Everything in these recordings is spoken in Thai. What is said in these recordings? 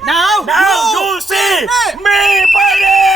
Now Now you see me fighting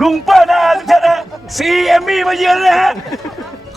ลุงป้านาทุกท่านนะซีเอ็มมี่มาเยือนนะฮะ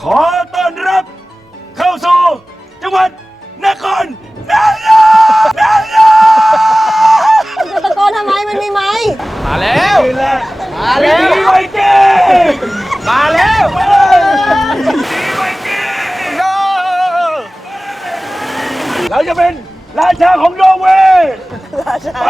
ขอต้อนรับเข้าสู่จังหวัดนครนายกนายกจะตะโกนทำไมมันมีไหมค์มาแล้วนี่แหละมาแล้ววิธีไวเก่งมาแล้ว มาเลยวิธีไวเก่ง เราจะเป็นราชาของนอร์เวย์ไป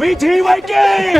วิธีไวเก่ง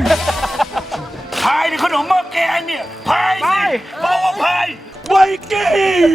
พายในขนมหม้อแกงเนี่ยพายสิบอกว่าพายไวเก่ง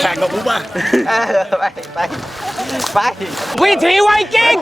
แข่งกับกูป่ะไปไปไปวิถีไวกิ้ง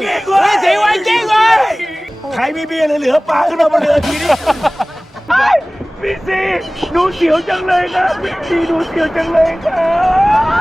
วิถีไวกิ้งเลยใครมีเบียร์เหลือๆปลาขึ้นมาบนเรือทีนี้ไอ้ พี่ซีหนูเสียวจังเลยนะพี่ซีหนูเสียวจังเลยครั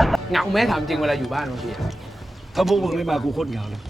บเหงาไหมถามจริงเวลาอยู่บ้านบางทีถ้าพวกมึงไม่มากูโคตรเหงาเลย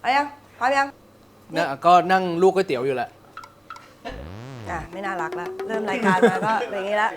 เอายังพร้อมยังเนี่ยก็นั่งลูกก๋วยเตี๋ยวอยู่แหละ อะไม่น่ารักแล้วเริ่มรายการมาก็เป็นอย่างนี้แล้ว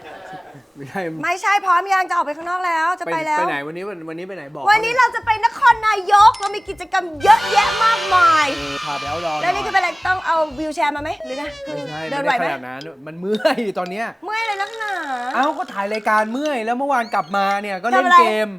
ไม่ใช่ไม่ใช่พร้อมยังจะออกไปข้างนอกแล้วจะไปไปแล้ว ไปไหนวันนี้วันวันนี้ไปไหนบอกวันนี้เราจะไปนครนายกเรามีกิจกรรมเยอะแยะมากมายพาไปเอาดอแล้วนี่คือเป็นอะไรต้องเอาวิวแชร์มาไหมหรือไงคือไม่ใช่เดิไม่นไหวได้ไหขมนาดนั้นมันเมื่อยตอนเนี้ยเมื่อยเลยนักหนาเอ้าก็ถ่ายรายการเมื่อยแล้วเมื่อวานกลับมาเนี่ยก็เล่นทำอะไรเกม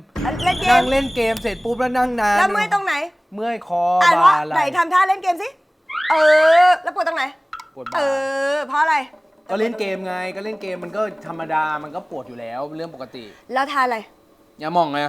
เล่นเกนั่มงเล่นเกมเสร็จปุ๊บแล้วนั่งนานแล้วเมื่อยตรงไหนเมื่อยคออ่านว่าบ่าไหไหนล่ทำท่าเล่นเกมสิเออแล้วปวดตรงไหน ปวดเอบ่าอเพราะอะไร ก็เล่นเกมไงก็เล่นเกมมันก็ธรรมดามันก็ปวดอยู่แล้วเรื่องปกติแล้วทานอะไร อย่ามองไง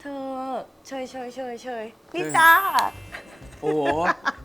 เธอเชยเชยเชยเชยนี่จ้า โอ้โห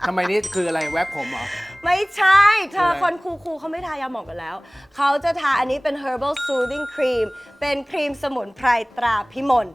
ทำไมนี่คืออะไรแว็บผมเหรอ ไม่ใช่ เธอคืออะไรคนคูคูลๆเขาไม่ทายาหมองกันแล้ว เขาจะทาอันนี้เป็น herbal soothing cream เป็นครีมสมุนไพรตราพิมล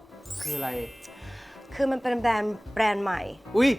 คืออะไร คือมันเป็นแบรนด์แบรนด์ใหม่ อุ้ย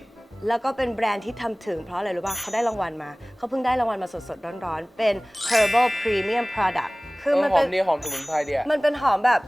แล้วก็เป็นแบรนด์ที่ทำถึงเพราะอะไรรู้ป่ะเขาได้รางวัลมา เขาเพิ่งได้รางวัลมาสดๆ ร้อนๆ เป็น herbal premium product คือมันหอเป็นมดีหอมสมุนไพรดีอะ มันเป็นหอมแบบ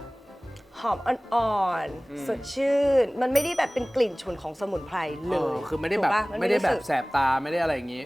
หอมอ่อนอืม ๆ สดชื่น มันไม่ได้แบบเป็นกลิ่นฉุนของสมุนไพรเลเอยอคือไม่ได้แบบถูกปะนไม่ได้แบบรู้สึกแสบตาไม่ได้อะไรอย่างงี้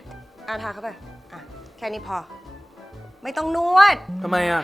อะทาเข้าไป อะ แค่นี้พอ ไม่ต้องนวด ทำไมอะ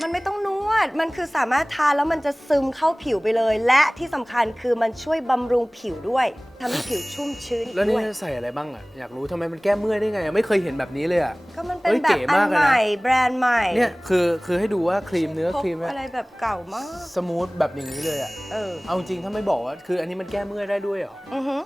มันไม่ต้องนวด มันคือสามารถทาแล้วมันจะซึมเข้าผิวไปเลย และที่สำคัญคือมันช่วยบำรุงผิวด้วยทำให้ผิวชุ่มชื้นอีกแล้วนี่ด้วย ใส่อะไรบ้างอะอยากรู้ทำไมมันแก้เมื่อยได้ไงอะไม่เคยเห็นแบบนี้เลยอะก็มันเป็นเฮ้ยแบบเก๋อัมานกเลยนะ ใหม่ แบรนด์ใหม่เนี่ยคือคือให้ดูว่าครีมเนื้อพกครีมเนี่ยอะไรแบบเก่ามาก สมูทแบบอย่างนี้เลยอะเออ เอาจริงถ้าไม่บอกว่าคืออันนี้มันแก้เมื่อยได้ด้วยเหรอ อือหือ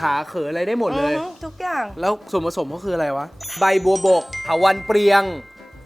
ขาเขออะไรได้หมดอืเลอย หือทุกอย่าง แล้วส่วนผสมก็คืออะไรวะ ใบบัวบกเถาวันเปรียง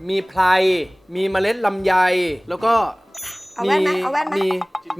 มีไพรมีเมล็ดลำไย แล้วก็เอาแว่นไหมเอาแว่นไหม มี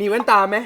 มีแว่นตาไหม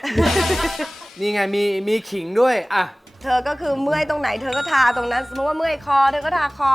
นี่ไงมีมีขิงด้วยอะ เธอก็คือเมื่อยตรงไหนเธอก็ทาตรงนั้น สมมติว่าเมื่อยคอ เธอก็ทาคอ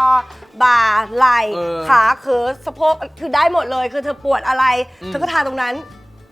บ่าไหล่เออขาเขือสะโพกคือได้หมดเลย คือเธอปวดอะไร อืม เธอก็ทาตรงนั้น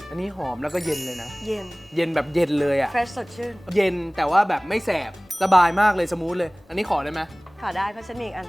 อันนี้หอมแล้วก็เย็นเลยนะ เย็น เย็นแบบเย็นเลยอะ fresh สดชื่นเย็นแต่ว่าแบบไม่แสบสบายมากเลยสมูทเลย อันนี้ขอได้ไหมขอได้เพราะฉันมีอีกอัน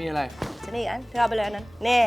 มีอะไร ฉันมีอีกอันเธอเอาไปเลยอันนั้นเน่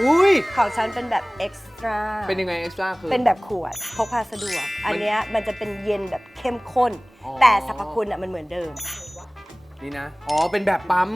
อุ้ยของฉันเป็นแบบ extra เป็นยังไงเอ็กซ์ตร้าคือ เป็นแบบขวดพกพาสะดวกอันมันเนี้ยมันจะเป็นเย็นแบบเข้มข้น อ๋อ แต่สรรพคุณอะมันเหมือนเดิมดีนะ อ๋อ เป็นแบบปั๊ม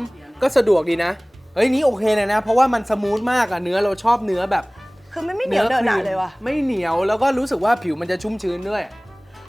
ก็สะดวกดีนะเฮ้ยนี่โอเคเลยนะ เพราะว่ามันสมูทมากอะเนื้อเราชอบเนื้อแบบคือมันไม่เหนียวเดินหนาเลยว่ะ ไม่เหนียวแล้วก็รู้สึกว่าผิวมันจะชุ่มชื้นด้วย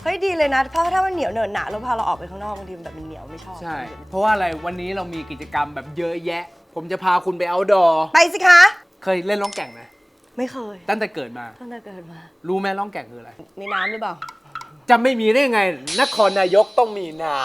เฮ้ยดีเลยนะ เพราะถ้ามันเหนียวเนินหนาแล้วพอเราออกไปข้างนอกบางทีมันแบบมันเหนียวไม่ชอบ ใช่ เพราะว่าอะไรวันนี้เรามีกิจกรรมแบบเยอะแยะ ผมจะพาคุณไปเอาดอไปสิคะ เคยเล่นล่องแก่งไหมไม่เคย ตั้งแต่เกิดมา ตั้งแต่เกิดมา รู้ไหมล่องแก่งคืออะไร มีน้ำหรือเปล่า จะไม่มีได้ไง นครนายกต้องมีน้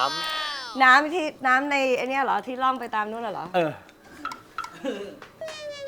น้ำที่น้ำในไอเนี้ยเหรอที่ล่องไปตามนู่นน่ะเหรอำเออ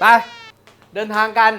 ไป เดินทางกัน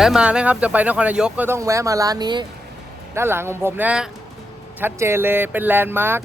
แวะมานะครับจะไปนครนายกก็ต้องแวะมาร้านนี้ ด้านหลังของผมนะฮะชัดเจนเลยเป็นแลนด์มาร์ค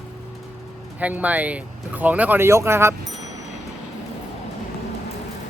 แห่งใหม่ของนครนายกนะครับ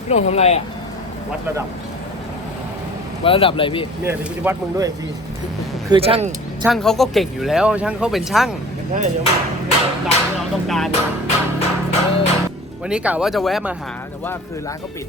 พี่หนุ่มทำอะไรอะวัดระดับวัดระดับอะไรพี่เนี่ยเดี๋ยวกูจะวัดมึงด้วยพี่คือช่างช่างเขาก็เก่งอยู่แล้ว ช่างเขาเป็นช่างใช่เดี๋ยวดังเราต้องการวันนี้กะว่าจะแวะมาหาแต่ว่าคือร้านเขาปิด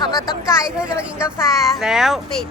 ขับมาตั้งไกลเพื่อจะมากินกาแฟแล้วปิด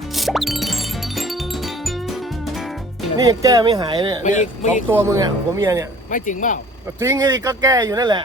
นี่ยังแก้ไม่หายเนี่ยไม่เนี่ยไม่ของตัวมึงอะผมเมียเนี่ยไม่จริงเปล่าทิ้งไอ้ก็แก้อยู่นั่นแหละ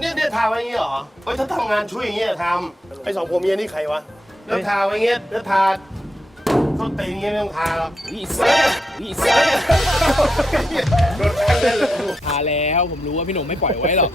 เนี่ยเนี่ยทาไว้อย่างงี้เหรอเฮ้ยถ้าทำงานช่วยอย่างเงี้ยทำไอ้สองผัวเมียนี่ใครวะแล้วทาไว้อย่างเงี้ยแล้วทาส้นตีนอย่างเงี้ยไม่ต้องทาหรอกอีเซ่อีเซ่โดนแทงได้เลยหาแล้วผมรู้ว่าพี่หนุ่มไม่ปล่อยไว้หรอก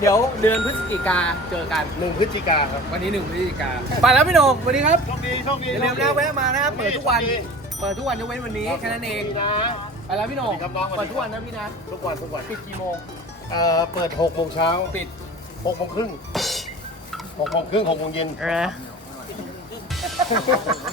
เดี๋ยวเดือนพฤศจิกาเจอกัน หนึ่งพฤศจิกาครับวันนี้หนึ่งพฤศจิกาไปแล้วพี่หนุ่มสวัสดีครับโชคดีโชคดีอย่าลืมนะแวะมานะครับเปิดทุกวัน เปิดทุกวันยกเว้นวันนี้แค่นั้นเอง นะไปแล้วพี่หนุ่มครับน้องเปิดทุกวันนะพี่นะทุกวันทุกวันปิดกี่โมงเอ่อเปิดหกโมงเช้าปิดหกโมงครึ่งหกโมงครึ่งหกโมงเย็น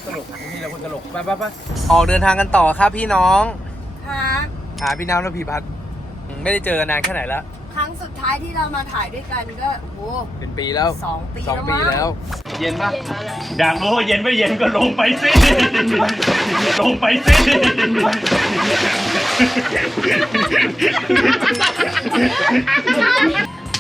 ตลกนี่แหละคนตลกไปไปไปออกเดินทางกันต่อครับพี่น้องครับหาพี่น้ำและพี่พัดไม่ได้เจอกันนานแค่ไหนแล้ว ครั้งสุดท้ายที่เรามาถ่ายด้วยกันก็โอ้เป็นปีแล้วสองปีสองแล้วปีมั้ง แล้ว เย็นปะอยากรู้ว่าเย็นไม่เย็นก็ลงไปสิ ลงไปสิ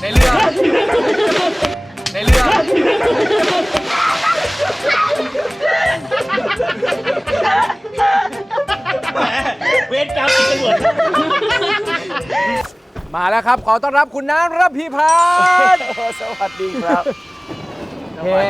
ในเรือในเรือเวทกรรมอีกตำรวจ มาแล้วครับ ขอต้อนรับคุณน้ำรับพีพัฒน์สวัสดีครับเฮ้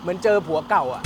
เหมือนเจอผัวเก่าอะ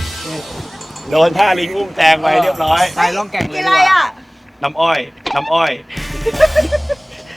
โดนท่าลิงอุ้มแตงไปเรียบร้อยไปล่องแก่งเลยกินดีอะไรกว่าอะน้ำอ้อย น้ำอ้อย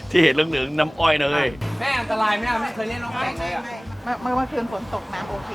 ที่เห็นเหลืองๆน้ำอ้อยเลยแม่อันตรายไหมอะไม่เคยเล่นล่องแก่งเลยอะเมื่อเมื่อเมื่อคืนฝนตกน้ำโอเค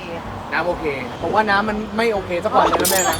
น้ำโอเค ผมว่าน้ำมันไม่โอเคสักวันเลยนะแม่นะ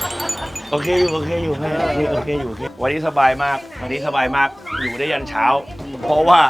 โอเคอยู่โอเคอยู่แม่โอเคโอเคอยู่โอเควันนี้สบายมาก วันนี้สบายมากอยู่ได้ยันเช้า เพราะว่า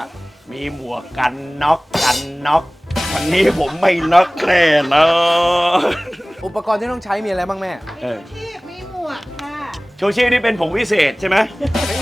มีหมวกกันน็อกกันน็อกวันนี้ผมไม่น็อกแน่นอนอุปกรณ์ที่ต้องใช้มีอะไรบ้างแม่ เออที่มีหมวกค่ะ ชูชีพนี่เป็นผงวิเศษใช่ไหม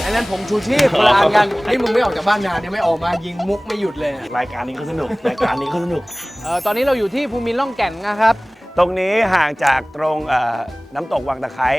อันนั้นผมชูชีพคนละอันกันนี่มึงไม่ออกจากบ้านนานเนี่ยไม่ออกมายิงมุกไม่หยุดเลยอะรายการนี้ก็สนุก รายการนี้ก็สนุก เอ่อตอนนี้เราอยู่ที่ภูมินล่องแก่นนะครับ ตรงนี้ห่างจากตรงเอ่อน้ำตกวังตะไคร้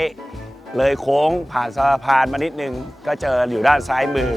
เลยโค้งผ่านสะพานมานิดนึง ก็เจออยู่ด้านซ้ายมือ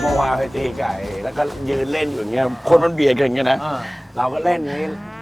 เมื่อวานไปตีไก่ แล้วก็ยืนเล่นอยู่อย่างเงี้ยคนมันเบียดกันอย่างเงี้ยนะ อ่า เราก็เล่นอย่างนี้เ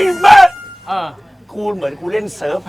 ย้ไม่บ้าเออกูเหมือนกูเล่นเซิร์ฟ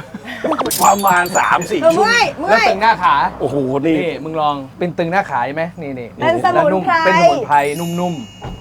ประมาณ3-4เออชั่วโมเมื่อยงเมื่แล้วอย ตึงหน้าขา โอ้โห นี่นี่มึงลองเป็นตึงหน้าขาใช่ไหมนี่นี่เป็นสมุนไพร เป็นสมุนไพรนุ่ม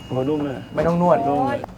โอ้นุ่มเลย ๆ ไม่ต้องนวด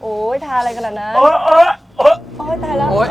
โอ้ยทาอะไรกันล่ะนะโอ้โอ้โอ้โอ้ยตายแล้ว โอ๊ย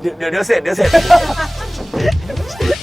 เดี๋ยวเดี๋ยวเดี๋ยวเสร็จเดี๋ยวเสร็จ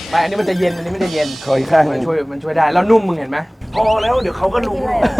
ไม่อันนี้มันจะเย็นอันนี้มันจะเย็นขออีกข้างหมันึ่นงช่วยมันช่วยได้แล้วนุ่มมึงเห็นไหมพอแล้วเดี๋ยวเขาก็รู้ไม่เป็นไรอะ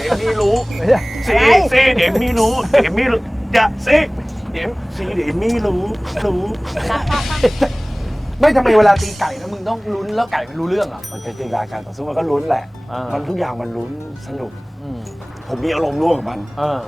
เดี๋ยวมีรู้ ไม่ใช่ซีซีเดี๋ยวมีรู้เดี๋ยวมีรู้จะซี เดี๋ยวซีเดี๋ยวมีรู้รู้ไม่ทำไมเวลาตีไก่แล้วมึงต้องลุ้นแล้วไก่มันรู้เรื่องเหรอ มันเป็นกีฬาการต่อสู้มันก็ลุ้นแหละ อ่ามั มันทุกอย่างมันลุ้นสนุก อืมผมมีอารมณ์ร่วมกับมัน เออ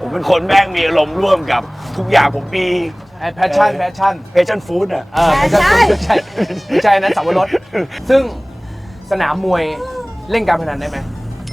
ผมเป็นคนแม่งมีอารมณ์ร่วมกับ ทุกอย่างผมมีไอ้แพชชั่นแพชชั่น เพชั่นฟู้ดอะ เออไม่ใช่ไม่ใช่ไม่ใช่นะสับปะรดซึ่งสนามมวยเล่นการพนันได้ไหม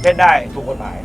เล่นได้ถูกกฎหมาย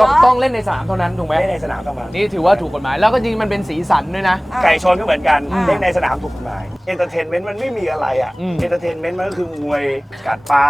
ต้องต้องเล่นในสนามเท่านั้นถูกไหมเล่นในสนามเท่านั้นนี่ถือว่าถูกกฎหมายแล้วก็จริงมันเป็นสีสันด้วยนะ ไก่ชนก็เหมือนกันอ่า เล่นในสนามถูกกฎหมายเอนเตอร์เทนเมนต์มันไม่มีอะไรอะอืม เอนเตอร์เทนเมนต์มันก็คือมวยกัดปลา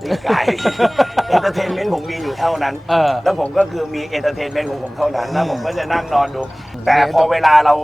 ตีไก่เอนเตอร์เทนเมนต์ผมมีอยู่เท่านั้น เออ แล้วผมก็คือมีเอนเตอร์เทนเมนต์ของผมเท่านั้นแล้วอืมผมก็จะนั่งนอนดู แต่พอเวลาเรา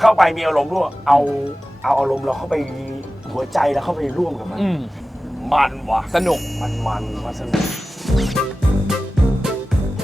เข้าไปมีอารมณ์ร่วมเอาเอาอารมณ์เราเข้าไปหัวใจแล้วเข้าไปร่วมกับมัน อืมมันว่ะ สนุก มันมันมันสนุก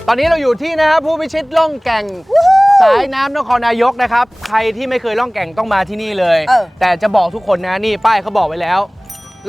ตอนนี้เราอยู่ที่นะครับผู้พิชิตล่องแก่งสายน้ำนครนายกนะครับ ใครที่ไม่เคยล่องแก่งต้องมาที่นี่เลย เออ แต่จะบอกทุกคนนะนี่ป้ายเขาบอกไว้แล้ว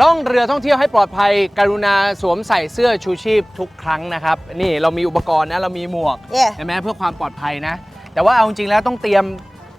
ล่องเรือท่องเที่ยวให้ปลอดภัย กรุณาสวมใส่เสื้อชูชีพทุกครั้งนะครับ นี่เรามีอุปกรณ์นะเรามีหมวก เย่ ใช่ไหมเพื่อความปลอดภัยนะ แต่ว่าเอาจริงๆแล้วต้องเตรียม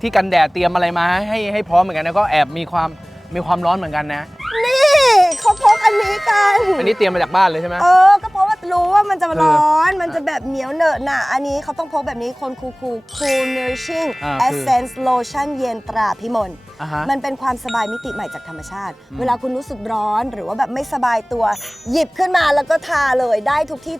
ที่กันแดดเตรียมอะไรมาให้ให้พร้อมเหมือนกันนะก็แอบมีความมีความร้อนเหมือนกันนะ นี่เขาพกอันนี้กัน อันนี้เตรียมมาจากบ้านเลยใช่ไหม เออก็เพ ราะว่ารู้ว่ามันจะร้อน มันจะแบบเหนียวเหนอะหนะอันนี้เขาต้องพกแบบนี้คนคูคู cool nourishing อ่าคือ essence lotion เย็นตราพิมล อ่าฮะ มันเป็นความสบายมิติใหม่จากธรรมชาติ เวลาคุณรู้สึกร้อนหรือว่าแบบไม่สบายตัว หยิบขึ้นมาแล้วก็ทาเลยได้ทุกที่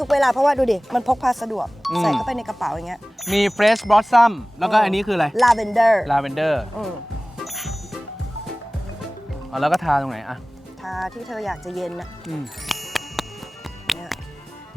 ทุกเวลา เพราะว่าดูดิ มันพกพาสะดวก อืม ใส่เข้าไปในกระเป๋าอย่างเงี้ยมี fresh blossom แล้วก็อันนี้คืออะไรลาเวนเดอร์ lavender อ๋อแล้วก็ทาตรงไหนอะทาที่เธออยากจะเย็นนะอืมเนี่ย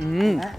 อืมนะ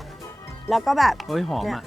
แล้วก็แบบเฮ้ยหอมเนี่ยอะ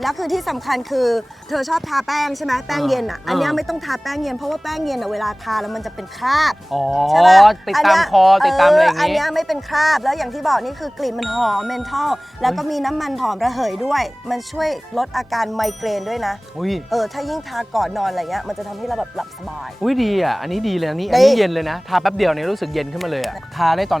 แล้วคือที่สำคัญคือเธอชอบทาแป้งใช่ไหมแป้งเย็นอะอ่าอันเนี้ยไม่ต้องทาแป้งเย็นเพราะว่าแป้งเย็นอะเวลาทาแล้วมันจะเป็นคราบอ๋อใช่ปะติดตามคอติดตามอะไรอย่างอันงี้เนี้ยไม่เป็นคราบแล้วอย่างที่บอกนี่คือกลิ่นมันหอมเมนทอลแล้วก็มีน้ำมันหอมระเหยด้วย มันช่วยลดอาการไมเกรนด้วยนะ อุ้ยเออถ้ายิ่งทาก่อนนอนอะไรเงี้ยมันจะทำให้เราแบบหลับสบาย อุ้ยดีอะ อันนี้ดีเลยอันนี้ดีอันนี้เย็นเลยนะ ทาแป๊บเดียวเนี่ยรู้สึกเย็นขึ้นมาเลยอะ ทาได้ตอน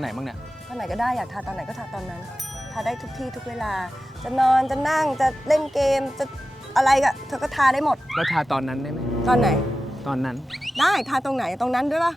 ไหนบ้างเนี่ย ตอนไหนก็ได้อยากทาตอนไหนก็ทาตอนนั้น ทาได้ทุกที่ทุกเวลา จะนอนจะนั่งจะเล่นเกมจะอะไรก็เธอก็ทาได้หมด แล้วทาตอนนั้นได้ไหมตอนไหน ตอนนั้น ได้ทาตรงไหนตรงนั้นด้วยปะ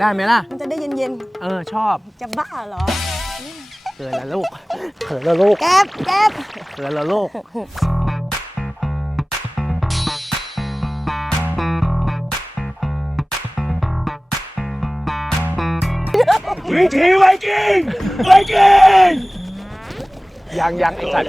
ได้ไหมล่ะ มันจะได้เย็นเออชอบๆ จะบ้าเหรอเขินแล้วลูกเขินแล้วลูกแก๊บแก๊บเขินแล้วลูกวิธีไวกิ้งไวกิ้ง ยังยังไอ้สัตว์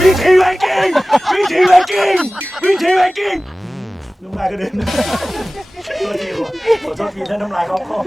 วิธีไวกิ้งวิธีไวกิ้งวิธีไวกิ้งน้ำลายกระเด็นขอโทษทีขอโทษทีถ้าน้ำลายเขาคอ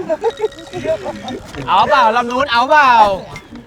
เอาเปล่าลำนู้นเอาเปล่า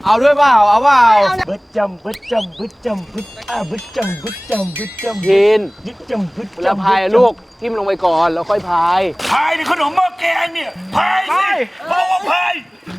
เอาด้วยเปล่า เอาเปล่าบึดจำบึดจำบึดจำบึดอ่าบึดจำบึดจำบึดจำกินบึดจำบึดจำแล้วพายลูกทิ่มลงไปก่อนแล้วค่อยพายพายในขนมหม้อแกงเนี่ยพายสิบอกว่าพาย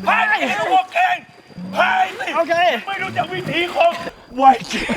พายในขนมหม้อแกงพายสิโอเคไม่รู้จักวิธีของไวกิ้ง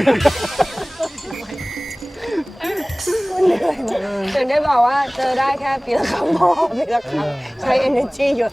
ถึงได้บอกว่าเจอได้แค่ปีละครั้งพอปีละครั้งใช้ energy เยอะ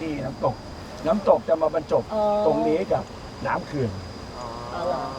นี่น้ำตก น้ำตกจะมาบรรจบอ๋อ ตรงนี้กับน้ำเขื่อน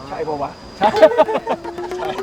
ใช่ปะวะใช่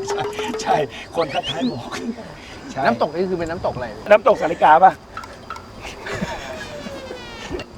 ใช่ใช่คนคัดท้ายบอกใช่น้ำตกนี่คือเป็นน้ำตกอะไร น้ำตกสาริกาปะ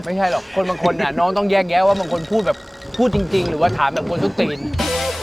ไม่ใช่หรอก คนบางคนน่ะ น้องต้องแยกแยะว่าบางคนพูดแบบพูดจริง ๆ หรือว่าถามแบบคนทุกตีน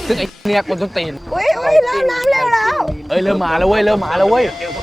ซึ่งไอ้เนี่ยคนทุกตีน อุ้ยอุ้ยเริ่มน้ำเร็วแล้ว เอ้ยเริ่มมาแล้วเว้ยเริ่มมาแล้วเว้ย เดี๋ยวพวก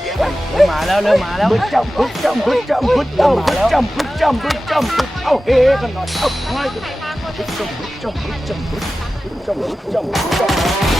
นี้เริ่ม มาแล้วเริ่มมาแล้ว บึดจำบึดจำบึดจำบึดจำบึดจำบึดจำบึดจำบึดเอาเฮกันหน่อยเอาไม้กันบึดจำบึดจำบึดจำบึดจำบึดจำบึดจำ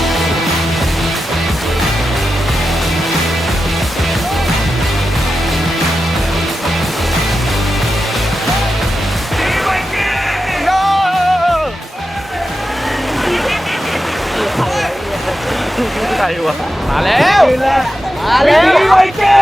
ใครวะมาแล้วนี่แหละมาแล้ววิธีไวกิ้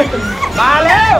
งมาแล้ว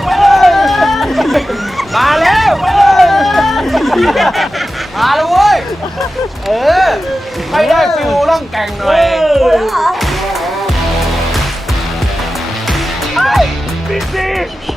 มาแล้วมาแล้วเว้ยเออให้ได้ฟิลร่องแก่งหน่อยพี่ซี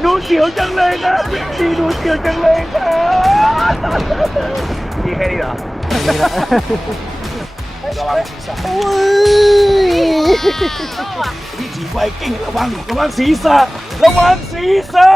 หนูเสียวจังเลยนะพี่ซีหนูเสียวจังเลยครับมีแค่นี้เหรอ ระวังศีรษะวิถีไวกิ้งระวังระวังศีรษะระวังศีรษะ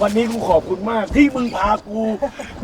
วันนี้กูขอบคุณมากที่มึงพากู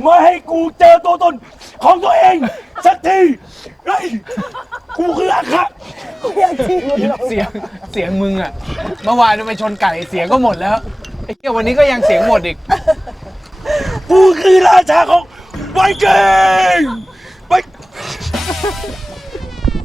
มาให้กูเจอตัวตนของตัวเอง สักทีเฮ้ยกูคืออาคะเสียงเสียงมึงอะเมื่อวานไปชนไก่เสียงก็หมดแล้วไอ้เหี้ยวันนี้ก็ยังเสียงหมดอีก กูคือราชาของ ไวกิ้งไป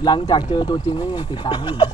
หลังจากเจอตัวจริงก็ยังติดตามไม่อยู่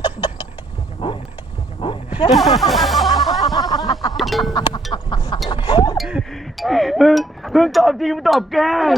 มึงมึงตอบจริงมึงตอบแกล้ง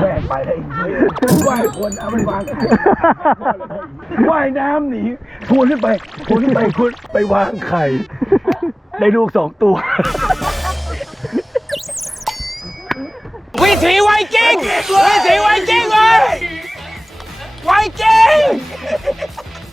แม่งไปได้อีกเยอะว่ายคนเอามันวางไข่ว่ายน้ำหนีทวนขึ้นไปทวนขึ้นไปคุณไปวางไข่ ได้ลูกสองตัว วิถีไวกิ้งวิถีไวกิ้งเลยไวกิ้ง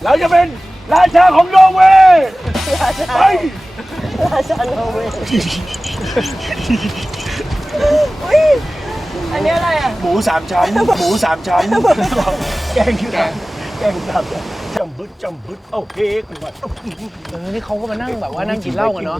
เราจะเป็นราชาของนอร์เวย์ไปราชาโนเวย์อุ้ยอันนี้อะไรอะ หมูสามชั้นหมูสามชั้นแกงคือแกง แกงสามชั้นจำบึดจำบึดเอาเค้กมาเออนี่เขาก็มานั่งแบบว่านั่งกินเหล้ากันเนาะ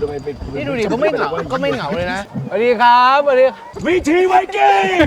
นี่ดูดิก็ไม่เหงา ก็ไม่เหงาเลยนะ สวัสดีครับสวัสดีวิธีไวกิ้ง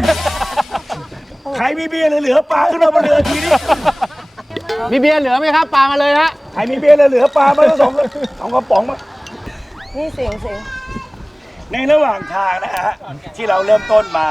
ใครมีเบียร์เหลือๆปลาขึ้นมาบนเรือทีนี้ มีเบียร์เหลือไหมครับปามาเลยฮะ ใครมีเบียร์เหลือๆปลามาสองสองกระป๋องมา นี่เสียงเสียงในระหว่างทางนะฮะที่เราเริ่มต้นมา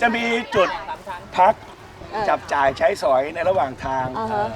จะมีจุดพัก จับจ่ายใช้สอยในระหว่างทาง อ่าฮะ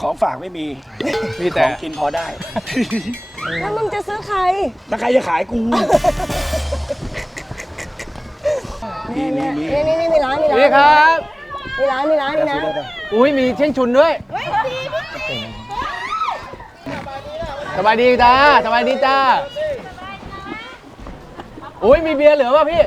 ของฝากไม่มีมีขแต่องกินพอได้ แล้วมึงจะซื้อใครแล้วใครจะขายกูมีมีมีนี่นี่นี่มีร้านมีร้านนี่ครับมีร้านมีร้านนี่นะอุ้ยมีเชียงชุนด้วยสบายดีจ้าสบายดีจ้าอุ้ยมีเบียร์เหลือป่ะพี่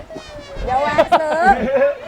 เดี๋ยวแวะซื้อสวัสดี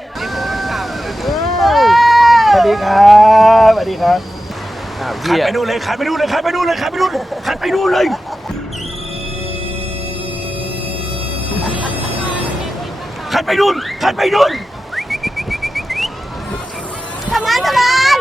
ครับสวัสดีครับอ้าวขัเฮีดยไปดูเลยขัดไปดูเลยขัดไปดูเลยขัดไปดูเลย ขัดไปดูเลยขัดไปดูนขัดไปดูนทำงานทำงาน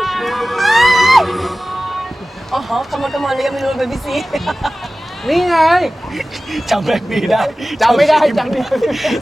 อ๋อขโมยขโมยเลยยังไม่รู้เป็นพี่ซีนี่ไง จำแม่มีได้จำไม่ได้จำไม่ได้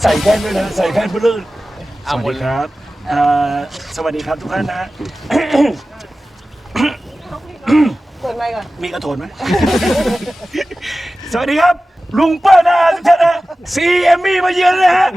ใส่แค่นด้วยนะใส่แค่นเพื่อลื่นเอาสหมวัดสเลยดีครับเอ่อ สวัสดีครับทุกท่านนะเปิดไมค์ก่อนมีกระโถนไหม สวัสดีครับ ลุงป้านาทุกท่านนะซีเอ็มมีมาเยือนนะฮะ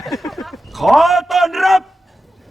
ขอต้อนรับ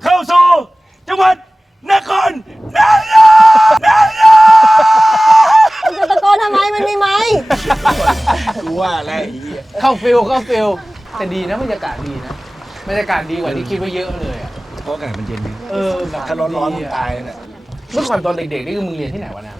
เข้าสู่จังหวัดนครนายกนายกมึงจะตะโกนทำไมมันมีไมค์กูว่าแล้วไอ้เหี้ยเข้าฟิลเข้าฟิลแต่ดีนะบรรยากาศดีนะบรรยากาศดีกว่าที่คิดไว้เยอะเลยอะเพ ราะอากาศมันเย็นดีเออแบบถ้าร้อนๆมึดีงอะตายนะเมื่อก่อนตอนเด็กๆนี่คือมึงเรียนที่ไหนวะนะ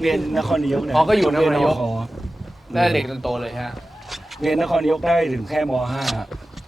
เรียนนครนายกเนี่ยอ๋อก็อยู่นครนายกเรีได้เด็กจนโตเลยฮะ เรียนนครนายกได้ถึงแค่ม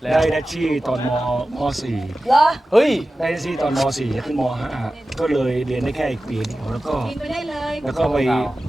แล้ว .5 ได้ดัชชี่ตอนมม .4 เหรอเฮ้ย ได้ดัชชี่ตอนม .4 ขึ้นม .5 ก็เลยเรียนได้แค่อีกปีเดียวแล้วก็กินไปได้เลยแล้วก็ไป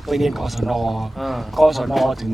ไปเรียนกศนอ่า กศนถึง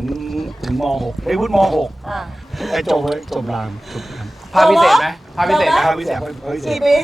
ถึงม .6 ได้วุฒิมอ่า .6 ไอ้จบเลยจบรามจบรามพาพิเศษไหมพาพิเศษไหมภาควิเศษภาควิเศกี่ษปี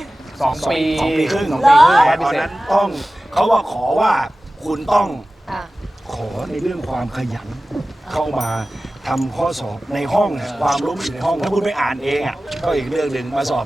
สองปี สองปีครึ่งสองเหรปีอครึ่งตอนนั้นต้องเขาว่าขอว่าคุณต้องอ่าขอในเรื่องความขยันเข้ามา ทำข้อสอบในห้องอะความรู้มันอยู่ในห้องถ้าคุณไม่อ่านเองอะก็อีกเรื่องหนึ่งมาสอบ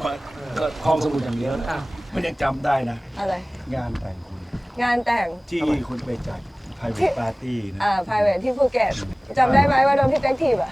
ก็ห้องสมุดอย่างเดียวนะอ้าวมันยังจำได้นะ อะไร งานแต่งคุณงานแต่ง ที่คุณไปจัด private party นะอ่า private ที่ภูเก็ตจำได้ไหมว่าโดนพี่แท็กทีบอะ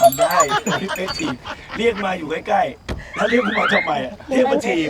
ทำได้ที่เฟสทีฟเรียกมาอยู่ใกล้ๆแล้วเรียกมาทำไมอะเรียกมาทีบ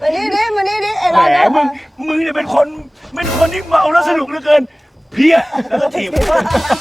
มานี่ดิมานี่ดิไอ้แหมเรามึงมึงเนี่ยเป็นคนเป็นคนที่เมาแล้วสนุกเหลือเกิน เพี้ยแล้วก็ถีบ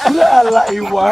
เพื่ออะไรวะ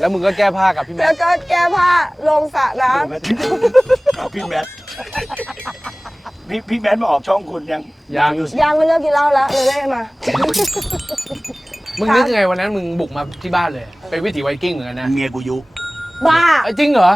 แล้วมึงก็แก้ผ้ากับพี่แม็แล้กวก็แก้ผ้าลงสระน้เอาพี่แมทพี่พี่แมทมาออกช่องคุณยังยังอยู่ำยังไม่เลิกกินเหล้าแล้วเลยได้มา มึงนึกยังไงวันนั้นมึงบุกมาที่บ้านเลย เป็นวิถีไวกิ้งเหมือนกันนะเมียกูยุบ้า เอ้ยจริงเหรอ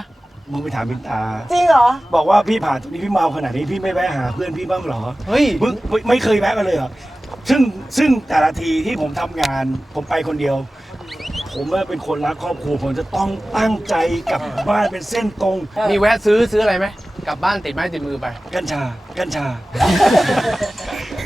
มึงไปถามพินตา จริงเหรอ บอกว่าพี่ผ่านตรงนี้พี่เมาขนาดนี้พี่ไม่แวะหาเพื่อนพี่บ้างเหรอเฮ้ย มึงไม่ไม่เคยแวะกันเลยเหรอ ซึ่งซึ่งแต่ละทีที่ผมทำงาน ผมไปคนเดียว ผมว่าเป็นคนรักครอบครัวผมจะต้องตั้งใจกลับบ้านเป็นเส้นตรง มีแวะซื้อซื้ออะไรไหมกลับบ้านติดไม้ติดมือไปกัญชา กัญชา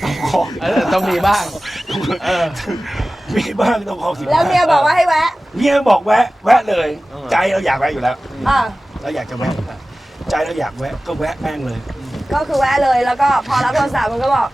ต้องขอเออต้องมีบ้าง เออ มีบ้างต้องขอสิบแล้วเมียบอกว่าให้แวะเมียบอกแวะ แวะเลยเออใจเราอยากแวะอยู่แล้ว อ่าเราอยากจะแวะอยู่แล้วใจเราอยากแวะก็แวะแม่งเลย ก็คือแวะเลยแล้วก็พอรับโทรศัพท์มันก็บอก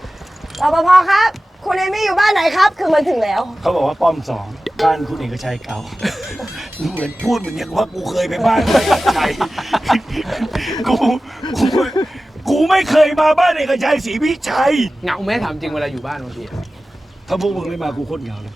รปภครับ คุณเอมี่อยู่บ้านไหนครับ คือมันถึงแล้ว เขาบอกว่าป้อมสองบ้านคุณเอกชัยเก่า เหมือนพูดเหมือนอย่างว่ากูเคยไปบ้านคุณเอกชัยกูกูกูไม่เคยมาบ้านเอกชัยศรีวิชัยเหงาไหมถามจริงเวลาอยู่บ้านบางทีอะถ้าพวกมึงไม่มากูโคตรเหงาเลย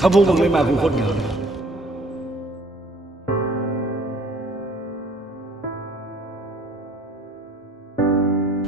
ถ้าพวกมึงไม่มากูโคตรเหงาเลย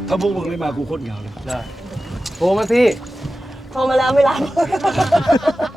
ถ้าพวกมึงไม่มากูโคตรเหงาเลยได้โทรมาที่โทรมาแล้วไม่รับ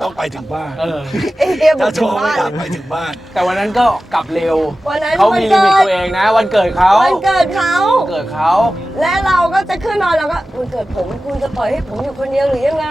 ต้องไปถึงบ้านเออไอ้เฮียบุถ้ากโทถึรงไม่บ้านรับไปถึงบ้าน แต่วันนั้นก็กลับเร็ว วันนั้นเขาวันมีลิเกิมิตดตัวเองนะ วันเกิดเขาวันเกิดเขา วันเกิดเขา และเราก็จะขึ้นนอนแล้วก็วันเกิดผมคุณจะปล่อยให้ผมอยู่คนเดียวหรือยังไง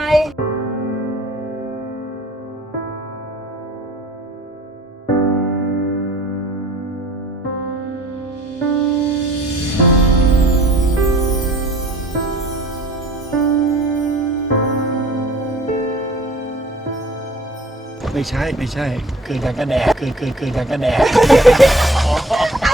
ไม่ใช่ไม่ใช่ เกิดจากกระแดกเกิดเกิดเกิดจากกระแดก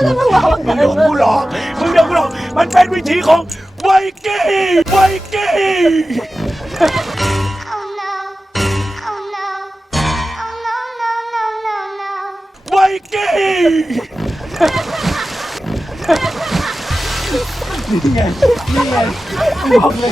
มึงโดนกูหลอกมึงโดนกูหลอกมันเป็นวิธีของไวกิ้งไวกิ้ง Oh no. Oh no. Oh no, no, no, no, no. ไวกิ้ง นี่ไง นี่ไงบอกเลย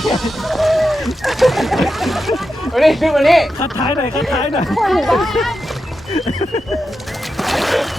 มานี่ขึ้นมานี่คัดท้ายหน่อยคัดท้ายหน่อย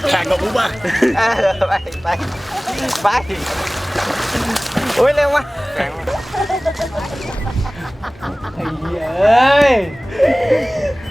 แข่งกับกูป่ะเออไปไปไปโอ้ยเร็วมาไอ้เหี้ยเอ้ย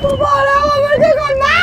กูบอกแล้วว่ามันคือคนบ้า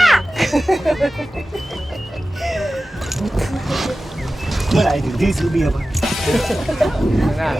เมื่อไหร่ถึงที่ซื้อเบียร์ป่ะน่า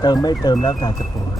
เติมไม่เติมแล้วแต่จะปวด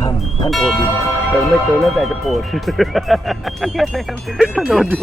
ท่านท่านโอดีเติมไม่เติมแล้วแต่จะปวดท่านโอดี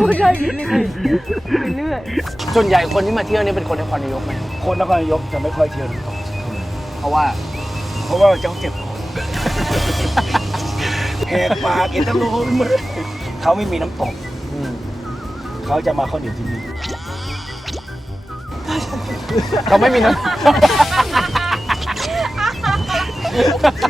ส่วนใหญ่คนที่มาเที่ยวนี่เป็นคนนครนายกไหมคนนครนายกจะไม่ค่อยเที่ยวน้ำตกเพราะว่า เพราะว่าเจ้าเจ็บคอแหกปากเอ็นตะโลนมาเขาไม่มีน้ำตกอืมเขาจะมาข้าวเหนียวที่นี่ เขาไม่มีนะ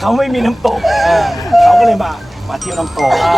เขาไม่มีน้ำตกเขาก็เลยมา มาเที่ยวน้ำตกอ่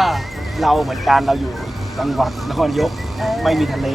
าเราเหมือนกันเราอยู่จังหวัดนครนายกไม่มีทะเล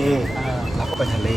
เราก็ไปทะเล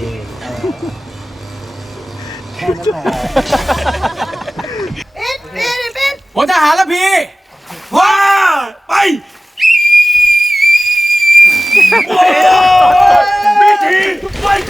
แค่นั้นแหละพลทหารละพี่ว้าไปวิธี วิ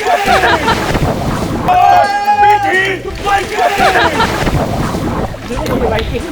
ธีไวกิ้งไวกิ้ง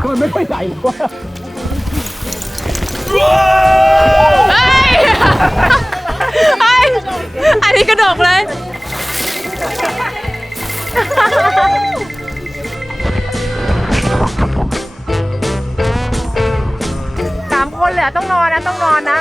ทำไม่ค่อยใส่กวะเฮ้ไอ้อันนี้กระดกเลย สามคนเหลือต้องนอนนะ ต้องนอนนะ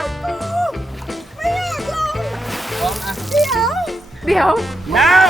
เดี๋ยวนาว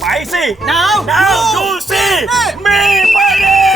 ไปสินาวนาวดูสิมีไปเลย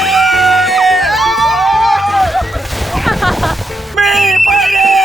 มีไปเลย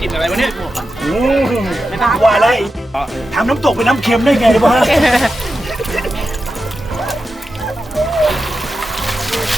กินอะไรวะเนี่ยไม่ต้องว่าอะไรทำน้ำตกเป็นน้ำเค็มได้ไงวะ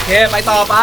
เค ไปต่อไป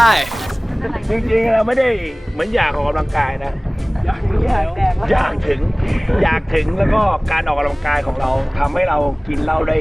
จริงๆเราไม่ได้เหมือนอยากออกกำลังกายนะอยากอยากถึง อยากถึงแล้วก็การออกกำลังกายของเราทำให้เรากินเหล้าได้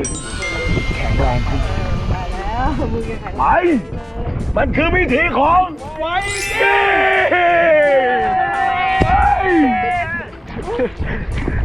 แข็งแรงขึ้นไป มันคือวิธีของไวกิ้งไป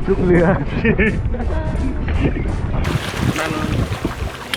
ลูกเรือ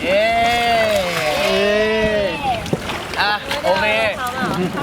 เย้อะ โอเค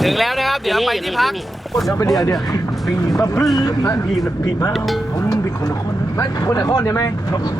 ถึงแล้วนะครับ เดี๋ยวไปที่พัก คนเราไปเดียวเดียวปีมาพลื้มพีนะพีมาผมเป็นคนละคนนะไม่คนนครใช่ไหม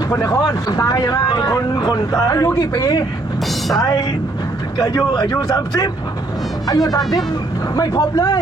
คนนครตายใช่ไหมคนคนตายอายุกี่ปีตายอายุอายุสามสิบอายุสามสิบไม่พบเลย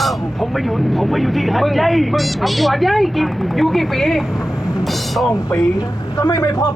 อ้าวผมไปอยู่ผมไปอยู่ที่หัดมึงใหญ่มึงเอาอยู่หัดใหญ่กี่อยู่กี่ปีต้องปีทำไมไม่พบ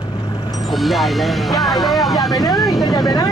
ผมย้ายแล้วย้ายแล้วย้ายไปไหนจะย้ายไปไหน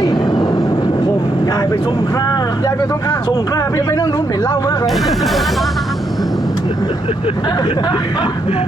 ผม ย้ายไปสงขลาย้ายไปสงขลาสงขลาไปพี่ไปนั่งนู้นเหม็นเหล้ามากเลย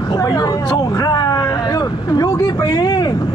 ผมไปอยู่สงขลาอยู่อยู่กี่ปี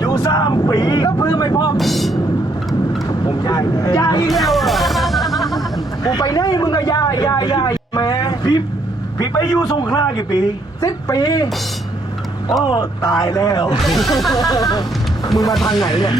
อยู่สามปีแล้วเพื่อนไม่พบผมย้ายแล้วย้ายอีกแล้วอะกูไปไหนมึงก็ย้ายย้ายย้ายแหม่พี่พี่ไปอยู่สงขลากี่ปีสิบปีโอ้ตายแล้ว มึงมาทางไหนเนี่ย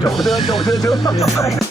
โจเดินโจเดินโจเ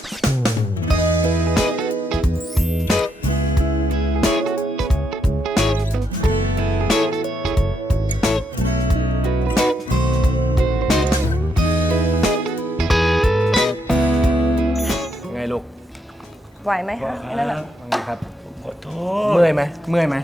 ไหวไหมคะไอ้นั่นน่ะไงครับ ขอโทษเมื่อยไหมเมื่อยไหม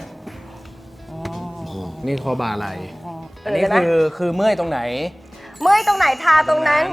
นี่คอบ่าไหลอันนี้คือคือเมื่อยตรงไหน เมื่อยตรงไหนทาตรงนั้น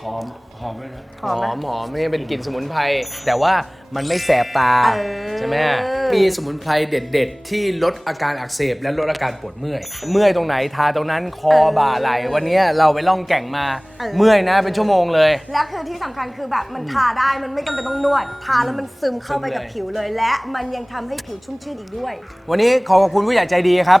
หอม หอมด้วยนะหอมหอมนี่เป็นกลิ่นสมุนไพรแต่ว่ามันไม่แสบตา เออ ใช่ไหมเออมีสมุนไพรเด็ด ๆ ที่ลดอาการอักเสบและลดอาการปวดเมื่อย เมื่อยตรงไหนทาตรงนั้นคอบ่าไหลวันนี้เราไปล่องแก่งมา เออ เมื่อยนะเป็นชั่วโมงเลย และคือที่สำคัญคือแบบมันทาได้มันไม่จำเป็นต้องนวด ทาแล้วมันซึมเข้าไปกับซึมเลย ผิวเลย และมันยังทำให้ผิวชุ่มชื่นอีกด้วย วันนี้ขอขอบคุณผู้ใหญ่ใจดีครับ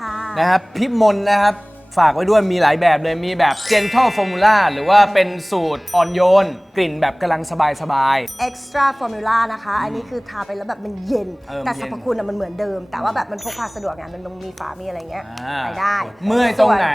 ค่ะ นะครับพี่มนนะครับ ฝากไว้ด้วยมีหลายแบบเลยมีแบบ Gentle Formula หรือว่าเป็นสูตรอ่อนโยน กลิ่นแบบกำลังสบายสบาย extra formula นะคะ อันนี้คือทาไปแล้วแบบมันเย็น เออมันแต่เย็สรนรพคุณอะมันเหมือนเดิม แต่ว่าแบบมันพกพาสะดวกไงมันมีฝา มีอะไรเงี้ยอ่าไปได้เมื่อยตรงไหน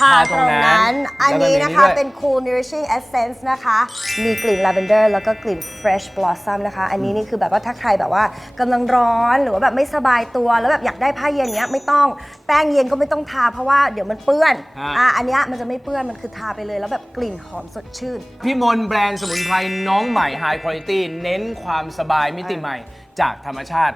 ทาตรงนั้นอันนี้นะคะแล้วก็มีเป็น cool nourishing essence นะคะ มีกลิ่น lavender แล้วก็กลิ่น fresh blossom นะคะ อันนี้นี่คือแบบว่าถ้าใครแบบว่ากำลังร้อนหรือว่าแบบไม่สบายตัว แล้วแบบอยากได้ผ้าเย็นเนี้ยไม่ต้องแป้งเย็นก็ไม่ต้องทาเพราะว่าเดี๋ยวมันเปื้อนอ่า อ่าอันเนี้ยมันจะไม่เปื้อนมันคือทาไปเลย แล้วแบบกลิ่นหอมสดชื่น พี่มนแบรนด์สมุนไพรน้องใหม่ High Quality เน้นความสบายมิติใหม่จากธรรมชาติ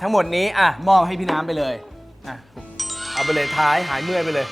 ทั้งหมดนี้อะมอบให้พี่น้ำไปเลยอะเอาไปเลยท้ายหายเมื่อยไปเลย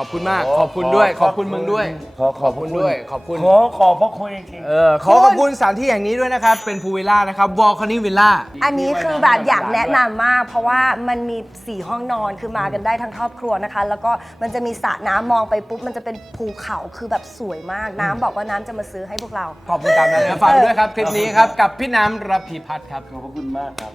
ขอบคุณมาก ขอบคุณด้วย ขอบคุณมึงด้วย ขอขอบคุณด้วย ขอบคุณ ขอขอบพระคุณจริงเออ ขอขอบคุณสถานที่แห่งนี้ด้วยนะครับ เป็นพูวิลล่านะครับ วอลคอนี่วิลล่า อันนี้คือแบบอยากแนะนำมาก เพราะว่ามันมี 4 ห้องนอนคือมากันได้ทั้งครอบครัวนะคะ แล้วก็มันจะมีสระน้ำมองไปปุ๊บ มันจะเป็นภูเขาคือแบบสวยมาก น้ำบอกว่าน้ำจะมาซื้อให้พวกเรา ขอบคุณตามนั้นนะฝากด้วยครับ คลิปนี้ครับ กับพี่น้ำระพีพัฒน์ครับๆขอบพระคุณมากครับ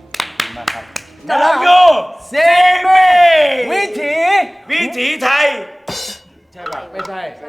ขอบคุณมากครับจบ นาแล้วรักโยเซเมวิถีวิถีไทยไม่ใช่ไม่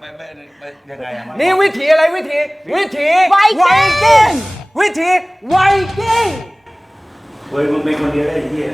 ไม่ไม่ไม่ไม่ยังไงอะนี่วิถีอะไรวิถีวิถีไวกิ้งวิถีไวกิ้งเฮ้ยมึงเป็นคนเดียวได้ไอ้เหี้ย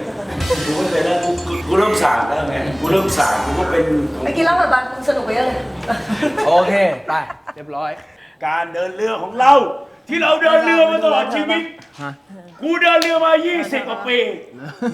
กูไม่เป็นแล้วกูกูกูเริ่มสางแล้วไงกูเริ่มสางกูก็เป็นไปกินแล้วแบบบ้านสนุกไปเยอะเลย โอเค ไป เรียบร้อย การเดินเรือของเรา ที่เราเดินเรือมาตลอดชีวิต กูเดินเรือมา 20 กว่าปี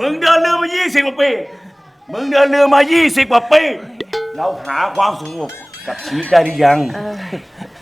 มึงเดินเรือมา 20 กว่าปี มึงเดินเรือมา 20 กว่าปี เราหาความสงบกับชีวิตได้หรือยัง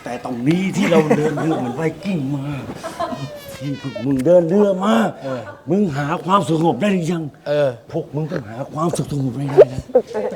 แต่ตรงนี้ที่เราเดินเรือเหมือนไวกิ้งมาที่พวกมึงเดินเรือมา มึงหาความสงบได้หรือยังเออพวกมึงต้องหาความสุขสงบให้ได้นะ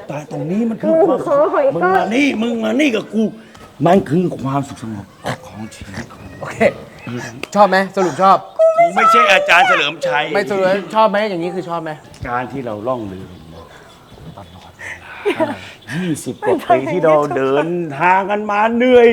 แต่ตรงนี้มันคือความสุขมึงมานี่ มึงมานี่กับกู มันคือความสุขสงบของชีวิตของ โอเค ชอบไหมสรุปชอบกูไม่ใช่อาจารย์เฉลิมชัยไม่สรุปชอบไหมอย่างนี้คือชอบไหมการที่เราล่องเรือตลอดยี่สิบกว่าปีที่เราเดินทางกันมาเหนื่อย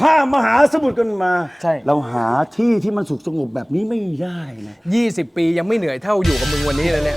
ข้ามมหาสมุทรกันมา ใช่ เราหาที่ที่มันสุขสงบแบบนี้ไม่ได้นะ 20 ปียังไม่เหนื่อยเท่าอยู่กับมึงวันนี้เลยเนี่ย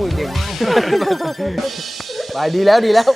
พูดจริง ไปดีแล้วดีแล้ว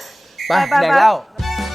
ไปไปไป แดกเหล้าไป